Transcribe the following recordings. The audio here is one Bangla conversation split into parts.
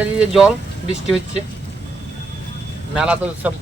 একটা যে জল বৃষ্টি হচ্ছে। মেলা তো সব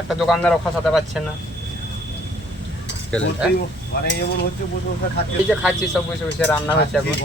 একটা দোকানদারও খসাতে পারছে না। এই যে খাচ্ছি সব বসে বসে রান্না হচ্ছে এখন।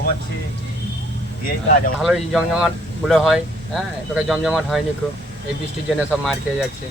ভালোই জমজমাট বলে হয় হ্যাঁ? তোকে জমজমাট হয়নি কো এই বৃষ্টির জন্য সব মার খেয়ে যাচ্ছে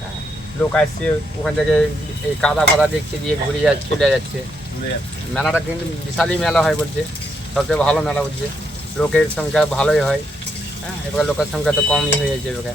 হ্যাঁ? লোক আসছে ওখান থেকে এই কাদা ফাদা দেখছে দিয়ে ঘুরে যাচ্ছে চলে যাচ্ছে। চলে যাচ্ছে। মেলাটা কিন্তু বিশালই মেলা হয় বলছে। সবচেয়ে ভালো মেলা বলছে। লোকের সংখ্যা ভালোই হয়। হ্যাঁ এবার লোকের সংখ্যা তো কমই হয়ে যাচ্ছে এবার।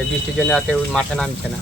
এই বৃষ্টির জন্য আর কেউ মাঠে নামছে না।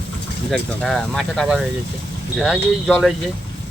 একদম। হ্যাঁ মাঠে কাদা হয়ে গেছে হ্যাঁ এই জলের যে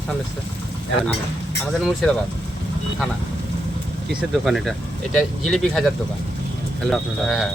সমস্যা। হ্যাঁ। আমাদের মুর্শিদাবাদ থানা। কিসের দোকান এটা? এটা জিলিপি খাজার দোকান। হ্যালো আপনারা হ্যাঁ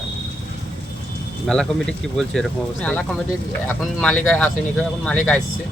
মেলা কমিটি কি বলছে এরকম অবস্থা মেলা কমিটি এখন মালিক আসেনি কেউ, এখন মালিক আসছে।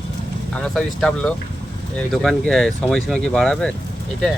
আমরা সব স্টাফ লোক। এই দোকান কি সময়সীমা কি বাড়াবে? এটা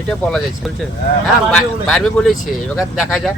এটা বলা যাচ্ছে। বলছে। হ্যাঁ বাড়বে বলেছে। এবার দেখা যাক।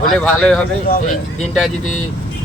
হলে ভালোই হবে। এই দিনটা যদি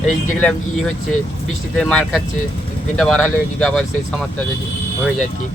এই যেগুলো ই হচ্ছে বৃষ্টিতে মার খাচ্ছে দিনটা বাড়ালে যদি আবার সেই সমাজটা যদি হয়ে যায় ঠিক।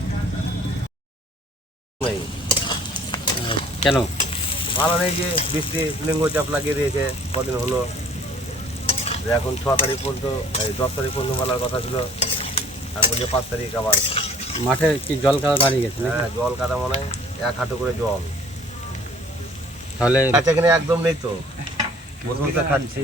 কেন? ভালো নেই যে বৃষ্টি লিঙ্গ চাপ লাগিয়ে দিয়েছে কদিন হলো। এখন ছ তারিখ পর্যন্ত এই দশ তারিখ পর্যন্ত বলার কথা ছিল। আর বলছে পাঁচ তারিখ আবার। মাঠে কি জল কাদা দাঁড়িয়ে গেছে হ্যাঁ জল কাদা মনে হয় এক হাঁটু করে জল। তাহলে কাছে একদম নেই তো। বসে বসে খাচ্ছি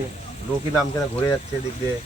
লোকই নামছে না ঘুরে যাচ্ছে এদিক দিয়ে।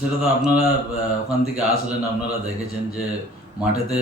সেটা তো আপনারা ওখান থেকে আসলেন আপনারা দেখেছেন যে মাঠেতে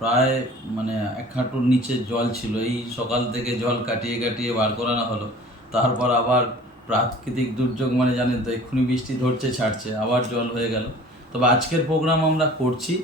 প্রায় মানে এক হাঁটুর নিচে জল ছিল। এই সকাল থেকে জল কাটিয়ে কাটিয়ে বার করানো হলো। তারপর আবার প্রাকৃতিক দুর্যোগ মানে জানেন তো এক্ষুনি বৃষ্টি ধরছে ছাড়ছে আবার জল হয়ে গেল। তবে আজকের প্রোগ্রাম আমরা করছি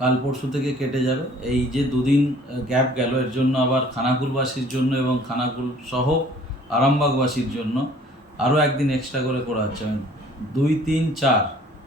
কাল পরশু থেকে কেটে যাবে। এই যে দুদিন গ্যাপ গেল, এর জন্য আবার খানাকুলবাসীর জন্য এবং খানাকুল সহ আরামবাগবাসীর জন্য আরও একদিন এক্সট্রা করে করা হচ্ছে। দুই, তিন, চার,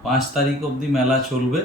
পাঁচ তারিখ অবধি মেলা চলবে।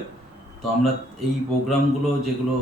তো আমরা এই প্রোগ্রামগুলো যেগুলো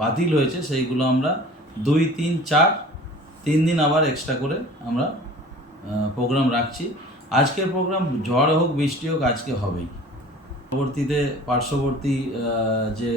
বাতিল হয়েছে, সেইগুলো আমরা দুই, তিন, চার, তিন দিন আবার এক্সট্রা করে আমরা প্রোগ্রাম রাখছি। আজকের প্রোগ্রাম ঝড় হোক, বৃষ্টি হোক, আজকে হবেই। পরবর্তীতে পার্শ্ববর্তী যে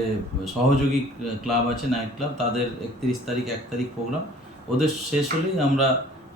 সহযোগী ক্লাব আছে, নাইট ক্লাব, তাদের একত্রিশ তারিখ, এক তারিখ প্রোগ্রাম। ওদের শেষ হলেই আমরা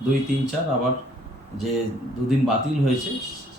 দুই, তিন, চার আবার যে দুদিন বাতিল হয়েছে,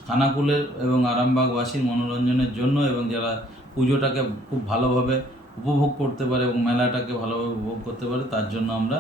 খানাকুলের এবং আরামবাগবাসীর মনোরঞ্জনের জন্য এবং যারা পুজোটাকে খুব ভালোভাবে উপভোগ করতে পারে এবং মেলাটাকে ভালোভাবে উপভোগ করতে পারে, তার জন্য আমরা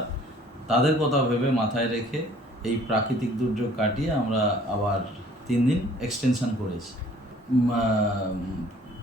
তাদের কথা ভেবে মাথায় রেখে এই প্রাকৃতিক দুর্যোগ কাটিয়ে আমরা আবার তিন দিন এক্সটেনশন করেছি।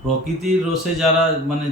প্রকৃতির রোষে যারা মানে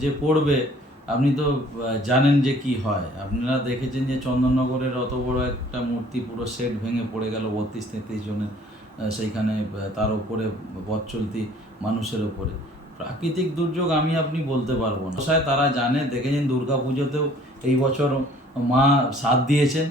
যে- পড়বে, আপনি তো জানেন যে কি হয়। আপনারা দেখেছেন যে চন্দননগরের অত বড় একটা মূর্তি পুরো সেট ভেঙে পড়ে গেল, বত্রিশ তেত্রিশ জনের সেইখানে তার উপরে পথ চলতি মানুষের উপরে। প্রাকৃতিক দুর্যোগ আমি আপনি বলতে পারব না। ব্যবসায় তারা জানে, দেখেছেন দুর্গা পুজোতেও এই বছর মা সাথ দিয়েছেন।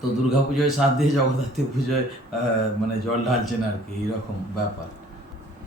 তো দুর্গা পুজোয় সাথ দিয়ে জগদ্ধাত্রী পুজোয় মানে জল ঢালছেন আর কি, এইরকম ব্যাপার।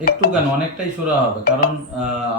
একটু কেন? অনেকটাই সোরা হবে। কারণ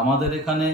আমাদের এখানে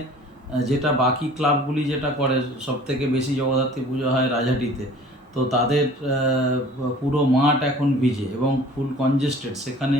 যেটা বাকি ক্লাবগুলি যেটা করে সব থেকে বেশি জগদ্ধাত্রী পুজো হয় রাজাটিতে। তো তাদের পুরো মাঠ এখন ভিজে এবং ফুল কনজেস্টেড সেখানে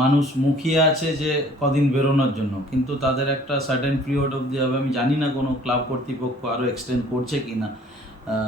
মানুষ মুখিয়ে আছে যে কদিন বেরোনোর জন্য। কিন্তু তাদের একটা সার্টেন পিরিয়ড অবধি হবে। আমি জানি না কোনো ক্লাব কর্তৃপক্ষ আরও এক্সটেন্ড করছে কি না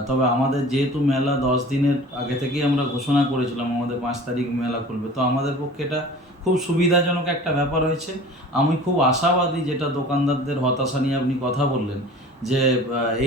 তবে আমাদের যেহেতু মেলা দশ দিনের আগে থেকেই আমরা ঘোষণা করেছিলাম, আমাদের পাঁচ তারিখ মেলা খুলবে। তো আমাদের পক্ষে এটা খুব সুবিধাজনক একটা ব্যাপার হয়েছে। আমি খুব আশাবাদী যেটা দোকানদারদের হতাশা নিয়ে আপনি কথা বললেন, যে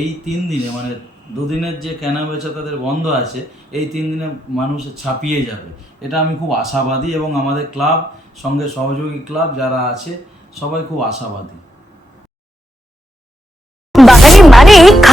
এই তিন দিনে মানে দুদিনের যে কেনা বেচা তাদের বন্ধ আছে, এই তিন দিনে মানুষ ছাপিয়ে যাবে। এটা আমি খুব আশাবাদী এবং আমাদের ক্লাব, সঙ্গে সহযোগী ক্লাব যারা আছে, সবাই খুব আশাবাদী।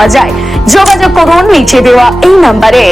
পাওয়া যায়। যোগাযোগ করুন নিচে দেওয়া এই নাম্বারে।